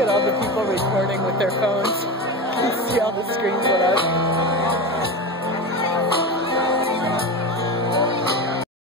at all the people recording with their phones. You see all the screens lit up.